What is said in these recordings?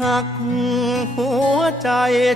หักหัวใจ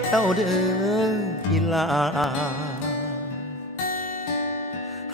เจ้าเด้อกีลา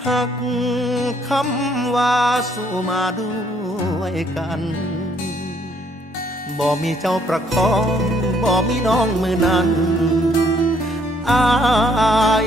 หักคำว่าสู้มาด้วยกัน บ่มีเจ้าประคองบ่มีน้องมือนั้นอาย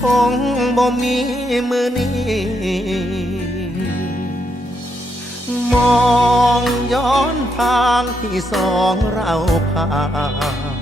คงบ่มีมือนี้ มองย้อนทางที่สองเราผ่าน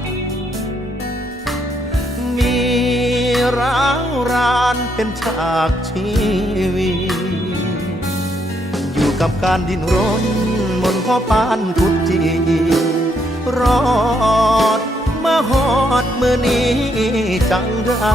มีร้าวรานเป็นฉากชีวิตอยู่กับการดิ้นรนบนพ่อปานกุดจีรอดมาหอดมือนี้จังได้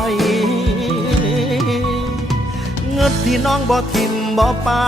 เงินที่น้องบ่ทิมบ่ปา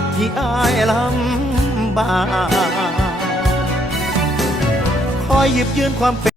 ลาที่อายลำบากคอยหยิบยื่นความเป็น